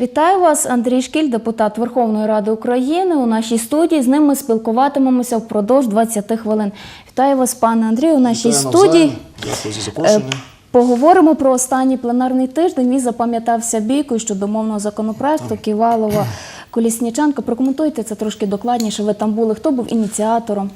Вітаю вас, Андрій Шкіль, депутат Верховної Ради України. У нашій студії з ним ми спілкуватимемося впродовж 20 хвилин. Вітаю вас, пане Андрію, у нашій Вітаю студії. Дякую за запрошення. Е, Поговоримо про останній пленарний тиждень. Він запам'ятався бійкою щодо мовного законопроекту Ківалова Колісніченка. Прокоментуйте це трошки докладніше. Ви там були. Хто був ініціатором?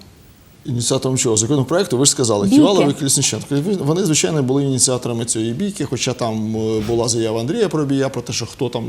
Ініціатором чого? Законопроекту, ви ж сказали, Бійки. Ківалов і Колісниченко. Вони, звичайно, були ініціаторами цієї бійки, хоча там е, була заява Андрія Пробія про те, що хто там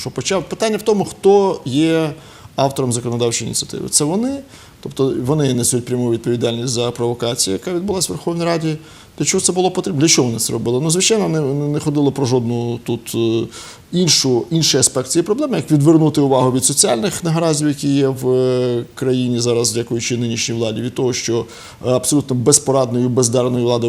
що почав. Питання в тому, хто є автором законодавчої ініціативи. Це вони, тобто вони несуть пряму відповідальність за провокацію, яка відбулася в Верховній Раді. Для чого це було потрібно? Для чого вони це робили? Ну, звичайно, не, не ходило про жодну тут е, іншу, інший аспект цієї проблеми, як відвернути увагу від соціальних негараздів, які є в е, країні зараз, дякуючи нинішній владі, від того, що е, абсолютно безпорадною, бездарною влада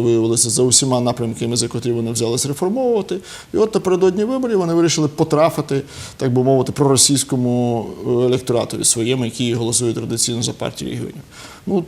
виявилася за усіма напрямками, за котрі вони взялись реформовувати. І от напередодні виборів вони вирішили потрафити, так би мовити, проросійському електоратові своєму, які голосують традиційно за партію регіонів. Ну,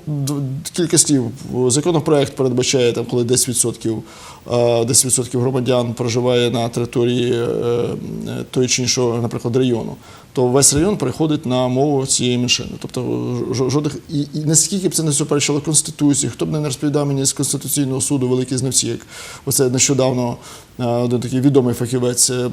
кілька слів. Законопроект передбачає там, коли 10%, е, 10% громадян проживає на території е, е, того чи іншого, наприклад, району, то весь район переходить на мову цієї меншини. Тобто жодних і, і наскільки б це не суперечило конституції, хто б не розповідав мені з конституційного суду великі знавці, як оце нещодавно е, один такий відомий фахівець е,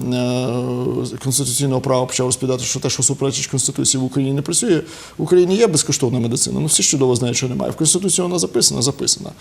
конституційного права почав розповідати, що те, що суперечить конституції в Україні не працює. В Україні є безкоштовна медицина. Ну всі ж чудово знають, що немає. В конституції вона записана, записана.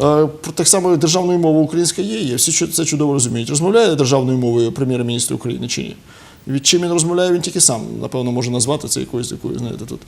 Е, Так само державною мовою українська є, є. Всі це чудово розуміють. Розмовляє державною мовою прем'єр-міністр України чи ні? Від чим він розмовляє, він тільки сам, напевно, може назвати це якоюсь такою, знаєте, тут.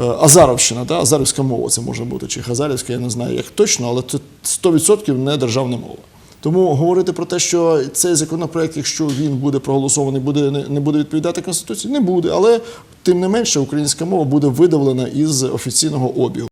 е, Азаровщина, да? Азарівська мова це може бути, чи Хазарівська, я не знаю як точно, але це 100% не державна мова. Тому говорити про те, що цей законопроект, якщо він буде проголосований, буде не, буде відповідати Конституції, не буде. Але тим не менше українська мова буде видавлена із офіційного обігу.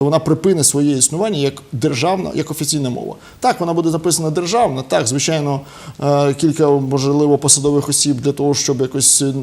Вона припине своє існування як державна, як офіційна мова. Так, вона буде написана державна. Так, звичайно, е, кілька можливо посадових осіб для того, щоб якось е,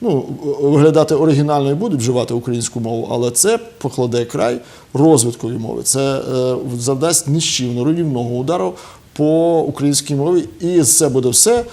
ну, виглядати оригінально і будуть вживати українську мову, але це покладе край розвиткові мови. Це е, завдасть нищівно руйнівного удару по українській мові, і це буде все е,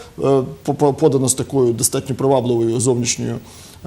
по- по- подано з такою достатньо привабливою зовнішньою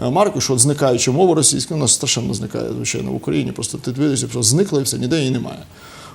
е, маркою, що зникаюча мова російська, вона страшенно зникає, звичайно, в Україні. Просто ти дивишся, що зникла і все, ніде її немає.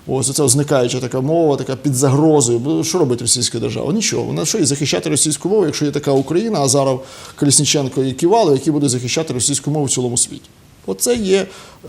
Ось це зникаюча така мова, така під загрозою. Що робить російська держава? Нічого. Вона що і захищати російську мову, якщо є така Україна, Азаров, Колісніченко і Ківалов, які будуть захищати російську мову в цілому світі. Оце є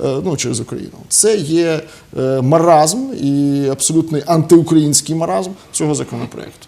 е, ну, через Україну. Це є е, маразм і абсолютний антиукраїнський маразм цього законопроекту.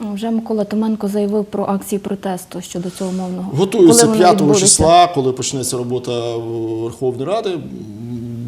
Вже Микола Томенко заявив про акції протесту щодо цього мовного. Готуються Коли 5 відбудуться? числа, коли почнеться робота Верховної Ради.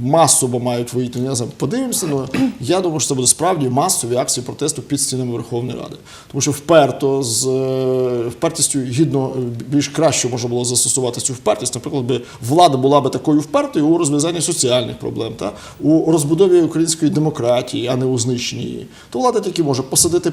Масово мають вийти. Я подивимося. Ну я думаю, що це буде справді масові акції протесту під стінами Верховної Ради. Тому що вперто з е, впертістю гідно е, більш краще можна було застосувати цю впертість. Наприклад, би влада була би такою впертою у розв'язанні соціальних проблем, та у розбудові української демократії, а не у знищенні. То влада тільки може посадити,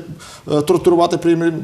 е, тортурувати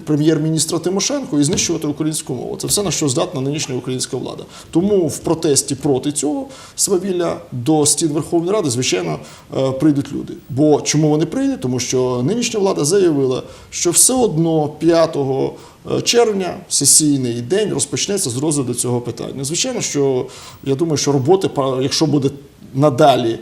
прем'єр-міністра Тимошенко і знищувати українську мову. Це все на що здатна нинішня українська влада. Тому в протесті проти цього свавілля до стін Верховної Ради, звичайно, е, прийдуть люди. Бо чому вони прийдуть? Тому що нинішня влада заявила, що все одно 5 е, червня сесійний день розпочнеться з розгляду цього питання. Звичайно, що я думаю, що роботи, якщо буде надалі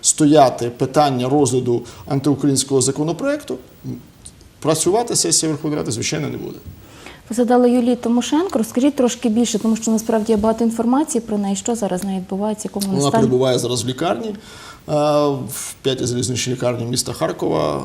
стояти питання розгляду антиукраїнського законопроекту, працювати сесія Верховної Ради, звичайно, не буде. Ви задали Юлії Тимошенко. Розкажіть трошки більше, тому що насправді є багато інформації про неї, що зараз з нею відбувається, якому вона стані. перебуває зараз в лікарні в п'ятій залізничній лікарні міста Харкова, е,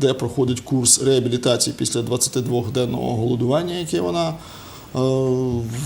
де проходить курс реабілітації після 22-денного голодування, яке вона е,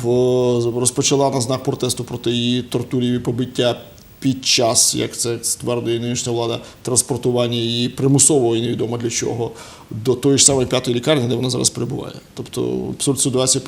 в- розпочала на знак протесту проти її тортурів і побиття. Під час, як це стверджує нинішня влада, транспортування її примусово і невідомо для чого до тої ж самої п'ятої лікарні, де вона зараз перебуває. Тобто абсурд ситуації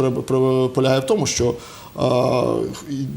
полягає в тому, що а,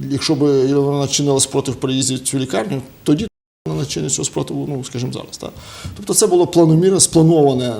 якщо б вона чинила спротив переїзді в цю лікарню, тоді на чинність цього спротиву, ну скажімо зараз. Так? Тобто це було планомірно сплановане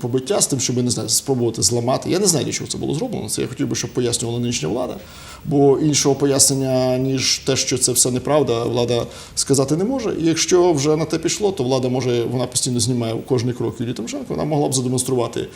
побиття з тим, щоб не знаю, спробувати зламати. Я не знаю, для чого це було зроблено. Це я хотів би, щоб пояснювала нинішня влада, бо іншого пояснення, ніж те, що це все неправда, влада сказати не може. І якщо вже на те пішло, то влада може, вона постійно знімає кожний крок Юлії Тимошенко, вона могла б задемонструвати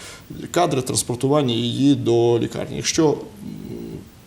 кадри транспортування її до лікарні. Якщо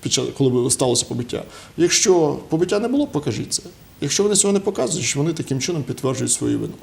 під час, коли сталося побиття. Якщо побиття не було, покажіть це. Якщо вони цього не показують, вони таким чином підтверджують свою вину.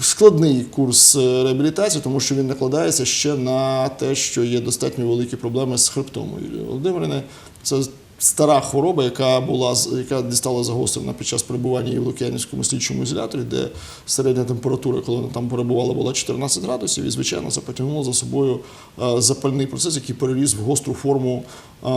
Складний курс е, реабілітації, тому що він накладається ще на те, що є достатньо великі проблеми з хребтом Володимирівни. Це стара хвороба, яка була яка дістала загострена під час перебування в Лук'янівському слідчому ізоляторі, де середня температура, коли вона там перебувала, була 14 градусів, і звичайно це потягнуло за собою е, запальний процес, який переріс в гостру форму, е,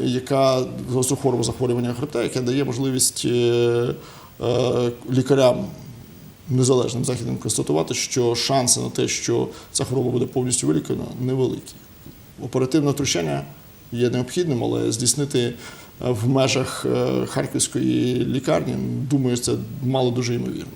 яка гостру форму захворювання хребта, яке дає можливість е, лікарям незалежним західним констатувати, що шанси на те, що ця хвороба буде повністю вилікана, невеликі. Оперативне втручання є необхідним, але здійснити е, в межах е, харківської лікарні, думаю, це мало дуже ймовірно.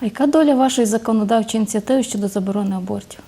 А яка доля вашої законодавчої ініціативи щодо заборони абортів?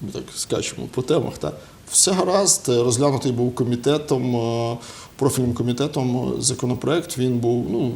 Ми так скачемо по темах. Та все гаразд. Розглянутий був комітетом, е, профільним комітетом законопроект. Він був ну.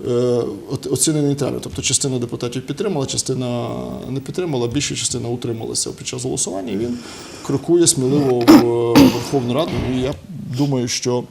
Е, Оцінений нейтрально. Тобто частина депутатів підтримала, частина не підтримала, більша частина утрималася під час голосування. І він крокує сміливо в е, Верховну Раду. І я думаю, що е,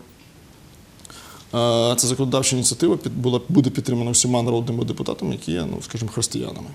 ця законодавча ініціатива була, буде підтримана всіма народними депутатами, які є, ну, скажімо, християнами.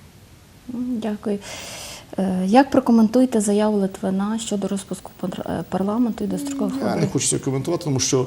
Дякую. Як прокоментуєте заяву Литвина щодо розпуску парламенту і дострокових Я не хочу це коментувати, тому що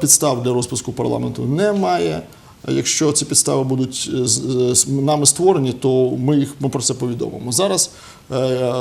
підстав для розпуску парламенту немає. Якщо ці підстави будуть е, з- нами створені, то ми їх ми про це повідомимо. Зараз е, е,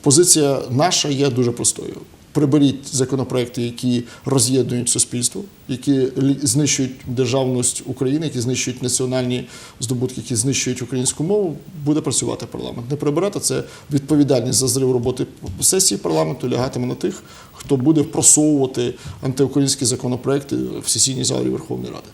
позиція наша є дуже простою. Приберіть законопроекти, які роз'єднують суспільство, які знищують державність України, які знищують національні здобутки, які знищують українську мову. Буде працювати парламент. Не прибирати це відповідальність за зрив роботи сесії парламенту лягатиме на тих, хто буде просовувати антиукраїнські законопроекти в сесійній залі Верховної Ради.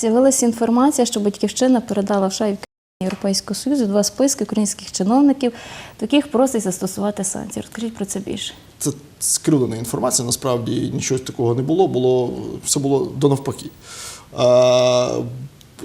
З'явилася інформація, що батьківщина передала в Шаїв Європейського Союзу два списки українських чиновників, яких просить застосувати санкції. Розкажіть про це більше. Це скривлена інформація. Насправді нічого такого не було. Було все було до навпаки. Е,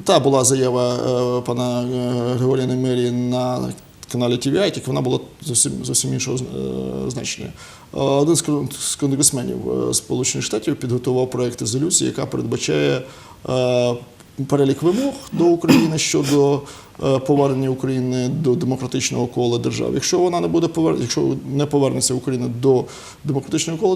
Та була заява е, пана е, Григорія Немирі на каналі TVI, тільки вона була зовсім зовсім іншого е, значення. Один з конгресменів Сполучених Штатів підготував проект резолюції, яка передбачає е, перелік вимог до України щодо е, повернення України до демократичного кола держав. Якщо вона не буде повер... якщо не повернеться Україна до демократичного кола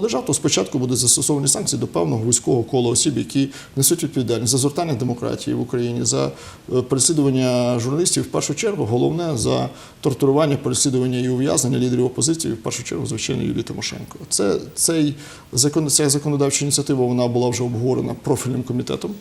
держав, то спочатку будуть застосовані санкції до певного вузького кола осіб, які несуть відповідальність за згортання демократії в Україні, за е, переслідування журналістів. В першу чергу головне за тортурування, переслідування і ув'язнення лідерів опозиції. В першу чергу, звичайно, Юлії Тимошенко. Це цей ця законодавча ініціатива вона була вже обговорена профільним комітетом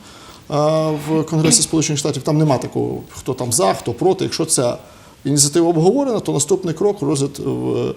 в Конгресі Сполучених Штатів. Там нема такого, хто там за, хто проти. Якщо ця ініціатива обговорена, то наступний крок розгляд в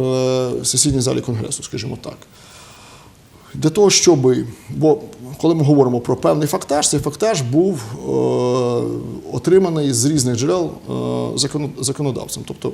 е, сесійній залі Конгресу, скажімо так. Для того, щоб, бо коли ми говоримо про певний фактаж, цей фактаж був е, отриманий з різних джерел е, законодавцем, тобто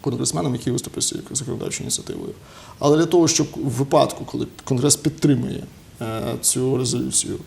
конгресменом, який виступив з законодавчою ініціативою. Але для того, щоб в випадку, коли Конгрес підтримує е, цю резолюцію,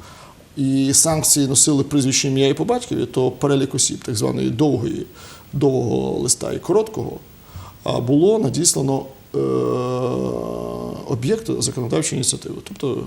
і санкції носили прізвище ім'я і по батькові, то перелік осіб так званої довгої, довгого листа і короткого було надіслано е, об'єкту законодавчої ініціативи. Тобто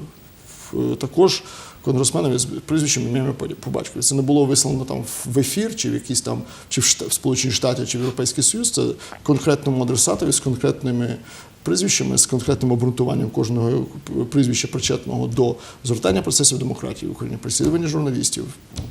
також конгресменові з прізвищем ім'ям по- батькові. Це не було вислано там в ефір, чи в якийсь там, чи в, в Сполучені Штати, чи в Європейський Союз. Це конкретному адресатові з конкретними прізвищами, з конкретним обґрунтуванням кожного прізвища причетного до згортання процесів демократії в Україні, переслідування журналістів,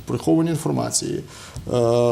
приховування інформації, е,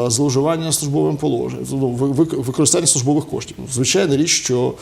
зловживання службовим положенням, ну, ви- ви- використання службових коштів. Звичайна річ, що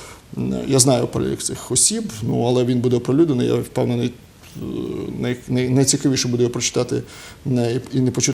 я знаю перелік цих осіб, ну але він буде оприлюднений. Я впевнений, е, най- най- найцікавіше буде його прочитати і не почути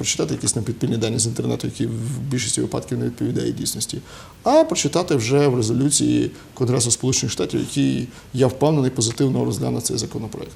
прочитати якісь непідпільні дані з інтернету, які в більшості випадків не відповідають дійсності, а прочитати вже в резолюції Конгресу Сполучених Штатів, який я впевнений позитивно розгляне цей законопроект.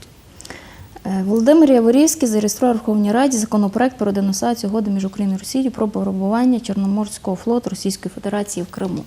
Е, Володимир Яворівський зареєстрував Верховній Раді законопроект про денонсацію угоди між Україною і Росією про перебування Чорноморського флоту Російської Федерації в Криму.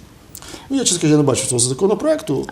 Ну, я чесно кажучи, я не бачу цього законопроекту.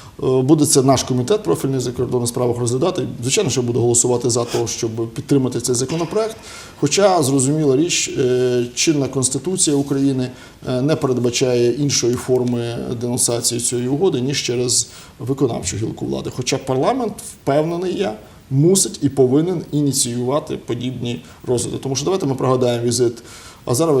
Е, Буде це наш комітет профільний закордонних справах розглядати. Звичайно, що буду голосувати за те, щоб підтримати цей законопроект. Хоча, зрозуміла річ, е, чинна конституція України е, не передбачає іншої форми денонсації цієї угоди, ніж через виконавчу гілку влади. Хоча парламент, впевнений я, мусить і повинен ініціювати подібні розгляди. Тому що давайте ми пригадаємо візит Азарова,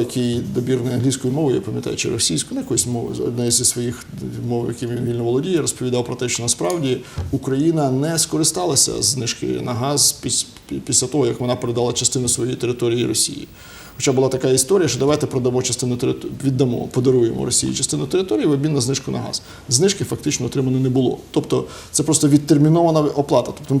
який добірної англійської мови, я пам'ятаю, чи російською, не якоїсь мови, з однієї зі своїх мов, якими він вільно володіє, розповідав про те, що насправді Україна не скористалася знижки на газ піс- після того, як вона передала частину своєї території Росії. Хоча була така історія, що давайте продамо частину території, віддамо, подаруємо Росії частину території в обмін на знижку на газ. Знижки фактично отримано не було. Тобто це просто відтермінована оплата. Тобто ми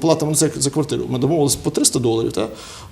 платимо це за квартиру. Ми домовилися по 300 доларів та,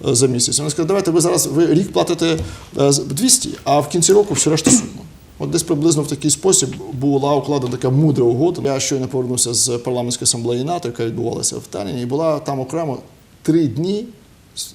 е, за місяць. Вони сказали, давайте ви зараз ви рік платите е, з- 200, а в кінці року всю решту суму. От десь приблизно в такий спосіб була укладена така мудра угода. Я щойно повернувся з парламентської асамблеї НАТО, яка відбувалася в Талліні, і була там окремо три дні.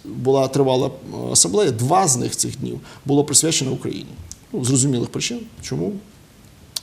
Була тривала е, асамблея. Два з них цих днів було присвячено Україні. Ну, зрозумілих причин. Чому?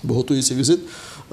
Бо готується візит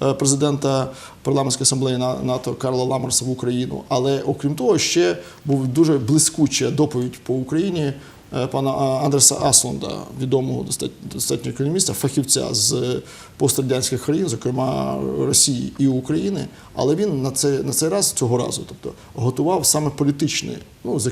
е, президента парламентської асамблеї На- НАТО Карла Ламерса в Україну. Але окрім того, ще був дуже блискуча доповідь по Україні е, пана Андреса Аслунда, відомого достатньо, економіста, фахівця з пострадянських країн, зокрема Росії і України. Але він на цей, на цей раз цього разу, тобто, готував саме політичний, ну з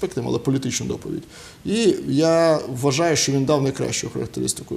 аспектом, але політичну доповідь. І я вважаю, що він дав найкращу характеристику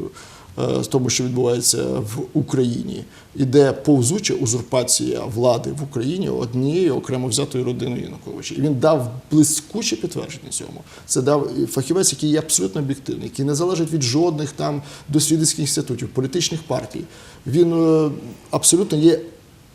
е, тому, що відбувається в Україні. Іде повзуча узурпація влади в Україні однією окремо взятою родиною Януковича. І він дав блискуче підтвердження цьому. Це дав фахівець, який є абсолютно об'єктивний, який не залежить від жодних там дослідницьких інститутів, політичних партій. Він е, абсолютно є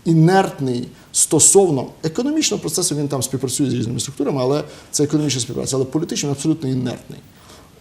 інертний стосовно економічного процесу. Він там співпрацює з різними структурами, але це економічна співпраця. Але політично абсолютно інертний.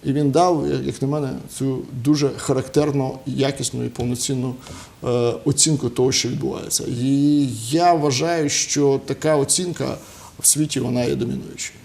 І він дав, як- на мене, цю дуже характерну, якісну і повноцінну е, оцінку того, що відбувається. І я вважаю, що така оцінка в світі вона є домінуючою.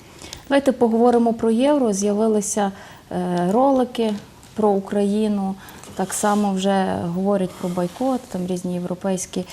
Давайте поговоримо про євро. З'явилися е, ролики про Україну. Так само вже говорять про бойкот, там різні європейські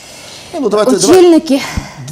Ну, ну, давайте, давайте, очільники.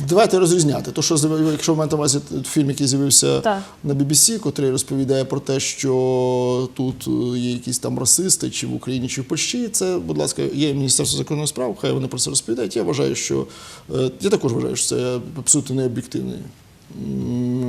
давайте розрізняти. То, що якщо в мене на увазі фільм, який з'явився на BBC, котрий розповідає про те, що тут е, є якісь там расисти, чи в Україні, чи в Польщі, це, будь ласка, є Міністерство закордонних справ, хай вони про це розповідають. Я вважаю, що е, я також вважаю, що це абсолютно необ'єктивний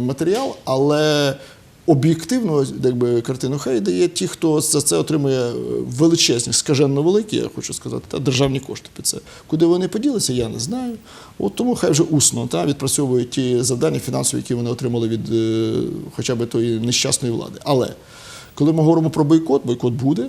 матеріал, але об'єктивну картину хай дає ті, хто за це отримує е, величезні, скаженно великі, я хочу сказати, та державні кошти під це. Куди вони поділися, я не знаю. От тому хай вже усно та, відпрацьовують ті завдання фінансові, які вони отримали від е, хоча б тої нещасної влади. Але коли ми говоримо про бойкот, бойкот буде.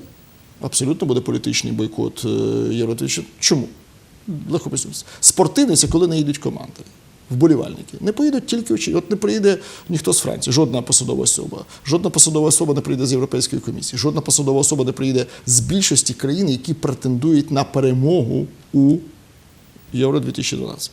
Абсолютно буде політичний бойкот е, Євротвічу. Чому? Легко поясню. Спортивний це коли не їдуть команди, вболівальники. Не поїдуть тільки очі. От не приїде ніхто з Франції, жодна посадова особа. Жодна посадова особа не приїде з Європейської комісії, жодна посадова особа не приїде з більшості країн, які претендують на перемогу у Євро 2012.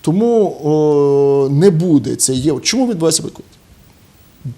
Тому о, не буде це євро. Чому відбувається бойкот?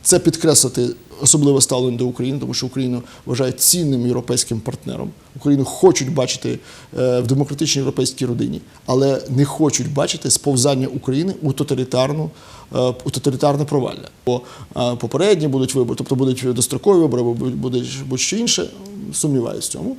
Це підкреслити особливе ставлення до України, тому що Україну вважають цінним європейським партнером. Україну хочуть бачити е, в демократичній європейській родині, але не хочуть бачити сповзання України у тоталітарну. е, У тоталітарне провалля. Бо е, попередні будуть вибори, тобто будуть дострокові вибори, буде будь-що інше, сумніваюся в цьому.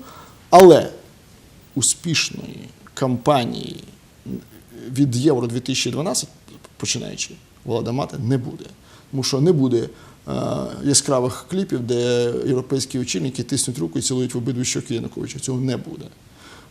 Але успішної кампанії від Євро 2012, починаючи, влада мати не буде. Тому що не буде яскравих кліпів, де європейські очільники тиснуть руку і цілують в обидві щоки Януковича. Цього не буде.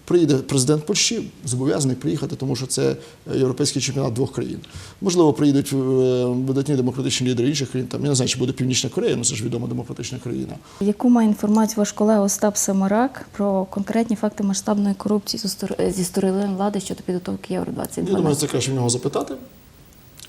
Приїде президент Польщі, зобов'язаний приїхати, тому що це європейський чемпіонат двох країн. Можливо, приїдуть е, видатні демократичні лідери інших країн. Там я не знаю, чи буде Північна Корея, ну це ж відома демократична країна. Яку має інформацію ваш колега Остап Семерак про конкретні факти масштабної корупції зі стор- сторони влади щодо підготовки Євро Я думаю, 2012? це краще в нього запитати.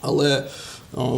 Але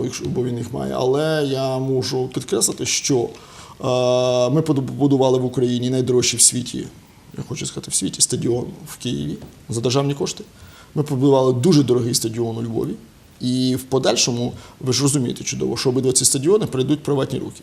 якщо бо він їх має, але я можу підкреслити, що е, ми побудували в Україні найдорожчий в світі, я хочу сказати, в світі стадіон в Києві за державні кошти. Ми побудували дуже дорогий стадіон у Львові. І в подальшому, ви ж розумієте чудово, що обидва ці стадіони перейдуть приватні руки.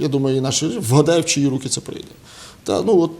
Я думаю, і наші вгадають, в чиї руки це прийде. Та, ну, от,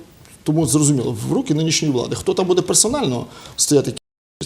тому зрозуміло, в руки нинішньої влади. Хто там буде персонально стояти,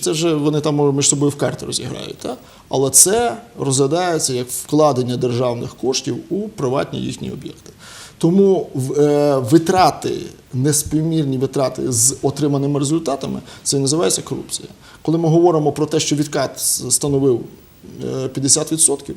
це вже вони там між собою в карти розіграють. Та? Але це розглядається як вкладення державних коштів у приватні їхні об'єкти. Тому е, витрати, неспівмірні витрати з отриманими результатами, це називається корупція. Коли ми говоримо про те, що відкат становив е, 50%,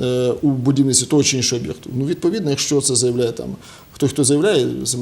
е, у будівництві того чи іншого об'єкту. Ну, відповідно, якщо це заявляє там, хто хто заявляє, е,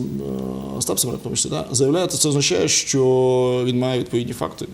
Остап числі, да, заявляє, то це означає, що він має відповідні факти.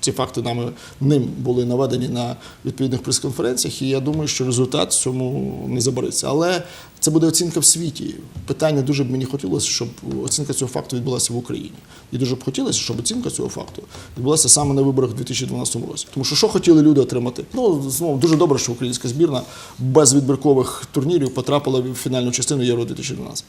Ці факти нами ним були наведені на відповідних прес-конференціях, і я думаю, що результат цьому не забариться. Але це буде оцінка в світі. Питання дуже б мені хотілося, щоб оцінка цього факту відбулася в Україні. І дуже б хотілося, щоб оцінка цього факту відбулася саме на виборах у 2012 році. Тому що що хотіли люди отримати? Ну знову дуже добре, що українська збірна без відбіркових турнірів потрапила в фінальну частину Євро 2012.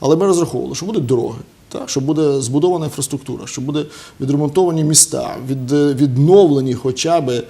Але ми розраховували, що будуть дороги, так, що буде збудована інфраструктура, що буде відремонтовані міста, від, відновлені хоча б е,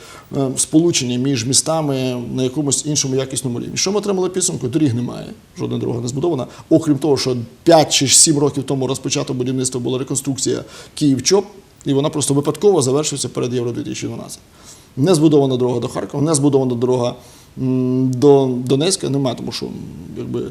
сполучення між містами на якомусь іншому якісному рівні. Що ми отримали підсумку? Доріг немає, жодна дорога не збудована. Окрім того, що 5 чи 7 років тому розпочато будівництво була реконструкція Київ-Чоп, і вона просто випадково завершується перед Євро 2012. Не збудована дорога до Харкова, не збудована дорога до Донецька, немає, тому що якби.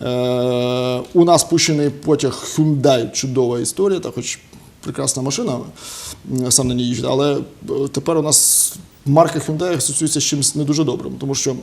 Е, у нас пущений потяг Hyundai, чудова історія, та хоч прекрасна машина, сам на ній їжджу, але е, тепер у нас марка Hyundai асоціюється з чимось не дуже добрим, тому що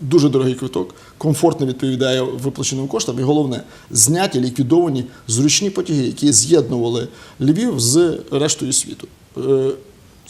дуже дорогий квиток, комфортно відповідає виплаченим коштам, і головне, зняті, ліквідовані зручні потяги, які з'єднували Львів з рештою світу.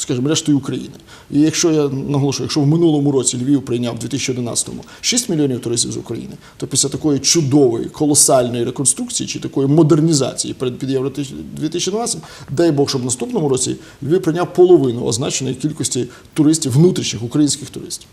Скажімо, рештою України. І якщо я наголошую, якщо в минулому році Львів прийняв в 2011-му 6 мільйонів туристів з України, то після такої чудової, колосальної реконструкції чи такої модернізації перед під Євро 2012, дай Бог, щоб в наступному році Львів прийняв половину означеної кількості туристів, внутрішніх українських туристів.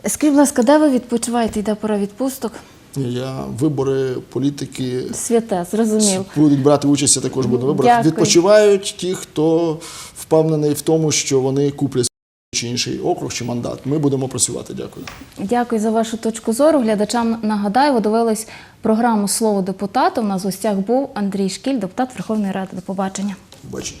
Скажіть, будь ласка, де ви відпочиваєте? Йде пора відпусток? Я вибори політики Святе, зрозумів. будуть брати участь, я також буду на виборах. Дякую. Відпочивають ті, хто впевнений в тому, що вони куплять чи інший округ чи мандат. Ми будемо працювати. Дякую. Дякую за вашу точку зору. Глядачам нагадаю, ви дивились програму Слово депутата. У нас в гостях був Андрій Шкіль, депутат Верховної Ради. До побачення. Бачення.